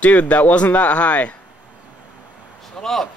Dude, that wasn't that high. Shut up.